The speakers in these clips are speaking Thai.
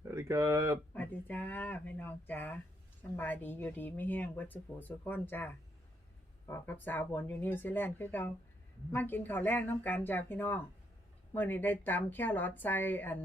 สวัสดีครับสวัสดีจ้าพี่น้องจ้าสบายดีอยู่ดีไม่แห้งเบิดสุผูสุคนจ้า ขอกับสาวบนอยู่นิวซีแลนด์คือเรามากินข้าวแรกน้ำกันจ้าพี่น้องเมื่อนี้ได้ตำแค่รอดใส่อัน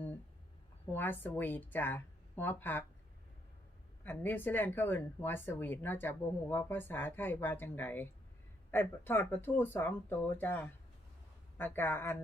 หัวสวีทจ้าหัวผัก อันนิวซีแลนด์เขาเอื่นหัวสวีทนอกจากโบหูว่าภาษาไทยว่าจังใดได้ทอดปลาทูสองโตจ้าอากาอัน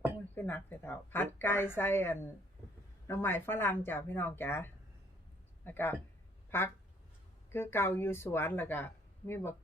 โอ้ยคือหนักแต่เท่าผัดไก่ใส่อันน้ำใหม่ฝรั่งจ้ะพี่น้องจ้ะแล้วก็พักคือเกาอยู่สวนแล้วก็มีบัก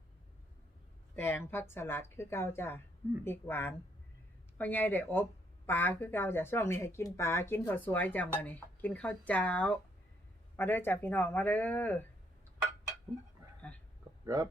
แตงผักสลัดคือเกาจ้ะพริกหวานพ่อใหญ่ได้อบปลาคือเกาจ้ะช่วงนี้ให้กินปลากินข้าวสวยจ้ะมื้อนี้กินข้าวเจ้า มาเด้อจ้ะพี่น้องมาเด้อครับ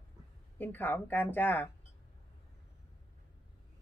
กินข้าวกันจ้า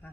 อ่า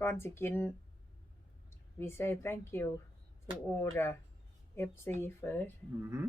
ก่อนสิกิน we say thank you to all the FC first อือหือ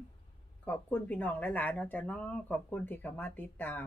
ขอบคุณพี่น้องหลายๆเนาะจ้ะเนาะขอบคุณที่เข้ามาติดตาม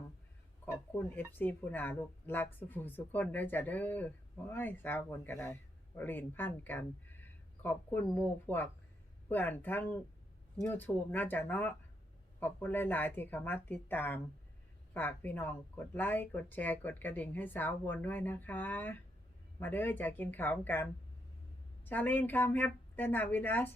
ขอบคุณ FC ผู้นาลูกรักสุภูสุคนเด้อจ้ะเด้อโอ้ยสาวคนก็ได้ลีนพันกัน ขอบคุณมูพวกเพื่อนทั้ง YouTube นาะจ้ะเนาะขอบคุณหลาย ๆ ที่เข้ามาติดตาม ฝากพี่น้องกดไลค์กดแชร์กดกระดิ่งให้สาววนด้วยนะคะ มาเด้อจะกินข้าวกัน Charlene come have dinner with us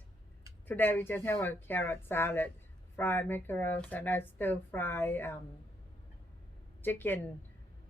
Today we just have a carrot salad, fried macarons, and I stir fry um, chicken.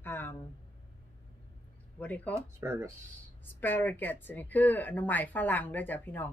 Um, what do you call? asparagus Asparagus อันนี้คืออนใหม่ฝรั่งด้วยจ้ะพี่น้อง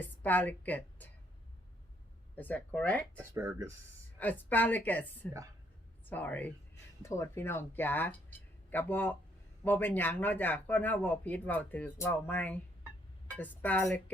asparagus is that correct asparagus asparagus Yeah. sorry โทษพี่น้องจ๋ากับบ่บ่เป็นหยังเนอกจากก็น่าบ่ผิดเว้าถูกเว้าไม่ asparagus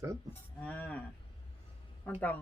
that's it อ่ามันต้อง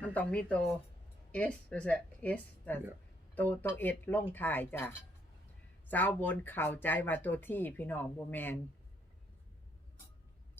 มันต้องมีตัว S ตัวเส S แต่ Yeah. ตัวตัว S ลงถ่ายจ้ะสาวบนเข้าใจว่าตัวที่พี่น้องโบแมน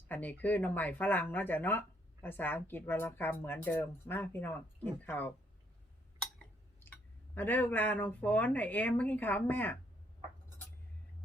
อันนี้คือน้ำใหม่ฝรั่งเนาะจ้ะเนาะภาษาอังกฤษวรรณคำเหมือนเดิมมาพี่น้องกินข้าวมาเด้อลูกหลานน้องโฟนไอเอ็มมากินข้าวแม่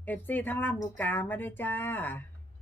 เอฟซีทั้งลำลูกกามาเด้อจ้า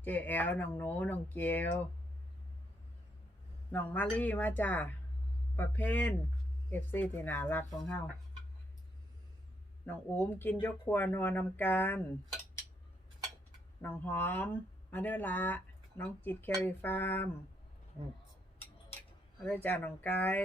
เจแอลน้องโนน้องเกล น้องมารีมาจ้าประเพณเอฟซีที่น่ารักของเฮาน้องอูมกินยกครัวนัวนำการน้องหอม มาเด้อละ น้องจิตแครีฟาร์มมาเด้อจ้าน้องกาย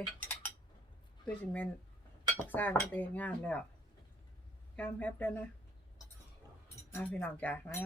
คือสิเมนสร้างมาเตงานแล้วกล้ามแฮปได้อนะมาพี่น้องจ้ามา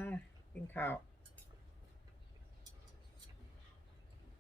กินข้าว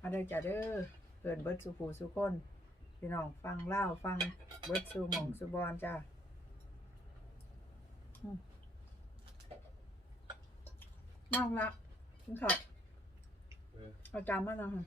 มาเด้อจ้าเด้อเกินเบิดสุขูสุคนพี่น้องฟังเล่าวฟังเบิดสุหมองสุบอนจ้าอืมมากละกินข้าวเอาจานมาหน่อย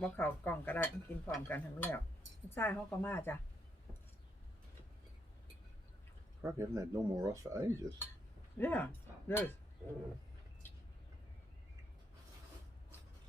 ว่าเขาวกล่องก็ได้กินพร้อมกันทั้งแล้วใช่เขาก็มาจ้ะ probably haven't had no more off for ages Yeah, yes.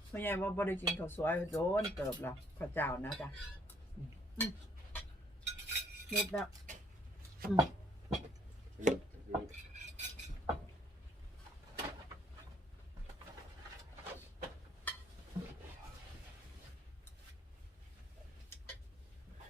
ไม่ใช่ว่าบริจินเขาวสวยโดนเติบหรอกพระเจ้านะจ๊ะอืมอืมนิดแล้วอืม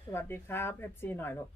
สวัสดีครับเอฟซีหน่อยลูก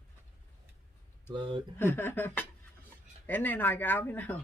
เลยเห็นหน่อยๆก็เอาพี่น้อง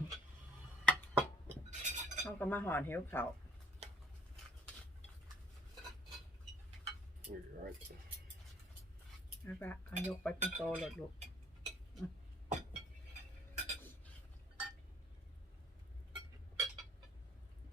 เขาก็มาหอนหิวเขาว right. นะปะเอายกไปเป็นโตเลยลูก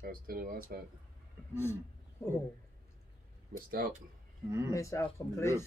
I was dinner last night. อืมโอ้โห Missed out. อืม It's all complete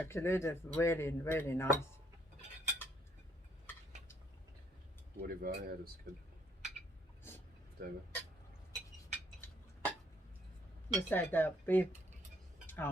actually that's very very nice What have beef I had as a kid. David. จะใส่แต่ปีบอ่า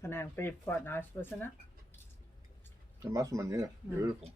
พนังปีบ quite nice wasn't it The musselman, yeah, Mm. beautiful.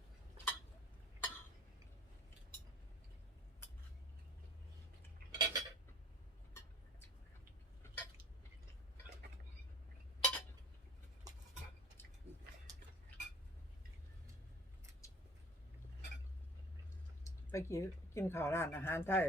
ไปกินกินข้าวร้านอาหารไทย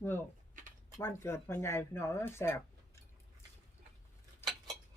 เมื่อวันเกิดพ่อใหญ่พี่น้องเอ้ยแสบ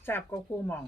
แสบก็คู่มอง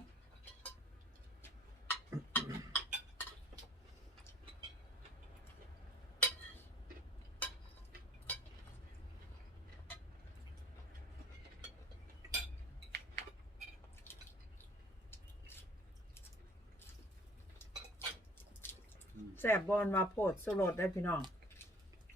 แสบบอลมาโพดสลดได้พี่น้อง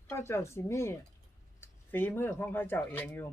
เขาเจ้าสิมีฝีมือของเขาเจ้าเองอยู่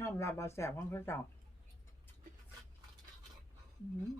ยอมรับบาแสบของเขาเจ้า อืม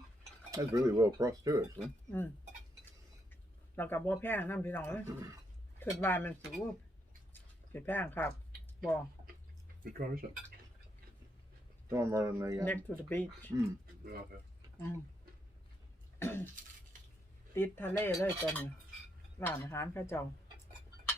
That's really well priced too, actually. อืมแล้วกับบัวแพงน้ำพี่น้องเลยขึ้นวายมันสูงสิแพงครับบอ Which one is it? The one right on the. Um, next to the beach mm, Oh, okay. อืม ติดทะเลเลยตอนนี้ร้านอาหารเข้าเจ้า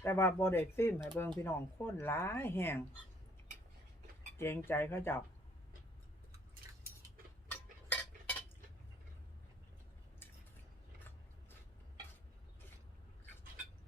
แต่ว่าบอได้ฟิล์มให้เบิ่งพี่น้องคนหลายแห่งเกรงใจเข้าเจ้า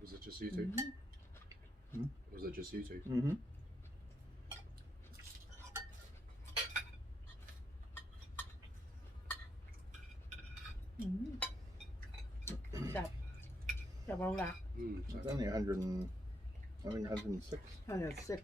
Was it just you 2 Hmm? Was it just you two? mm-hmm. อืมจับ จับเอาละ Mm, It's only 100 and, I think 106. ห้าเดือด six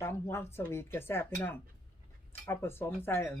ตำหัวสวีทกระแซบพี่น้อง เอาผสมใส่อัน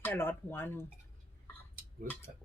แค่รอดหัวหนึง What is that?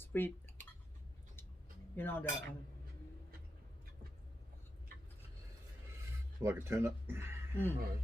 sweet you know the um, Like a turnip. อืม Oh,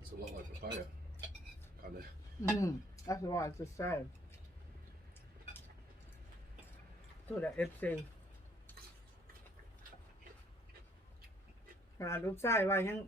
it's a lot like papaya. Kind of. อืม that's what I just said to the FC ขนาดลูกชายว่ายัง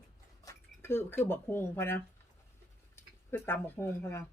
คือคือบักฮุงพะนะ คือตำบักฮุงพะนะ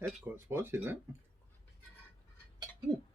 That's quite spicy, isn't it?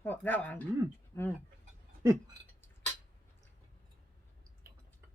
พอแล้วอัน Mm. อืมเอาพูดข้าว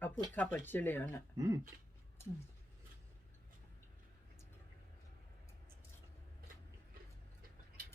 ผัดชิลลี่อันน่ะ Mm.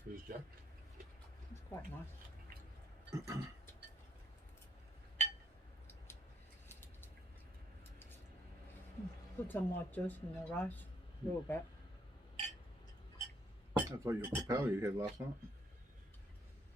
Who's Jack? It's quite nice. Put some more juice in the rice, a little bit. That's like your papaya you had last night.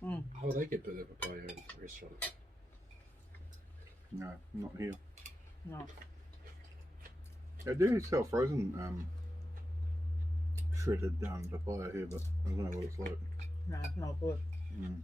Mm. Oh, they get the papaya in the restaurant. No, not here. No. They do sell frozen um, shredded um, fire here, but I don't know what it's like. No, it's not good. Mm.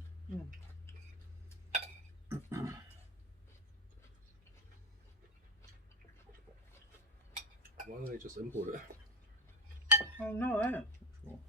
Why don't they just import it? Oh no, eh? Sure.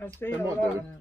I see They a lot, do. on,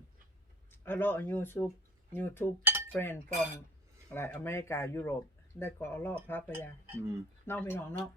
a lot of YouTube YouTube friend from like America, Europe. They got a lot of papaya. Mm. นอกพี่น้องเนาะ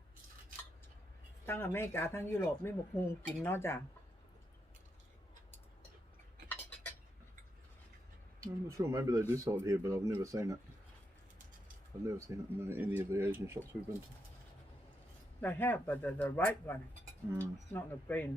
ทั้งอเมริกาทั้งยุโรปไม่บุกฮุงกินเนอกจาก I'm not sure. Maybe they do sell it here, but I've never seen it. I've never seen it in any of the Asian shops we've been to. they have but the, the right one Mm. not the green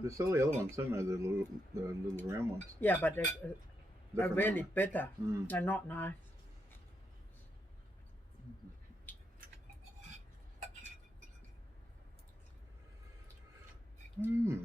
There's still the other ones, isn't there? The little, the little round ones. yeah but they uh, are Different, very aren't better they? Mm. they're not nice Mm.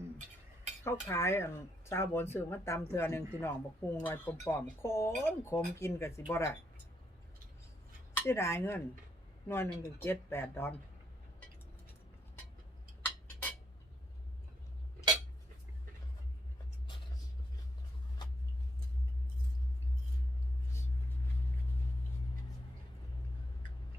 เขาขายอันซาบนซื้อมาตำเทือหนึ่งพี่น้องบอกพุงหน่อยปอมๆโคมโคมกินกับสิบ่ได้เสียดายเงินหน่วยหนึ่งถึงเจ็ดแปดดอลประกาศ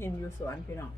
หินอยู่สวนพี่น้อง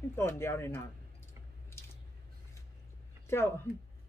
นี่ต้นเดียวเลยนะเจ้า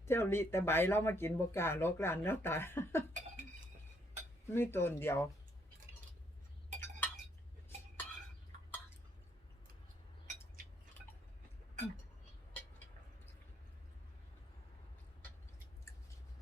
เจ้าลิแต่ใบเรามากินบกล้าโลกลานแล้วตายมีต้นเดียว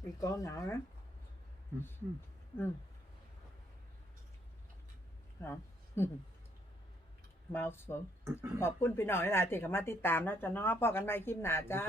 อีกก้อนหนาวนะ Mhm. อืมหนาว มาสวขอบคุณพี่น้องหลายๆที่เข้ามาติดตามนะจ๊ะเนาะพอกันใหม่คลิปหน้าจ้า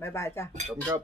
บ๊ายบายจ้า Up and up.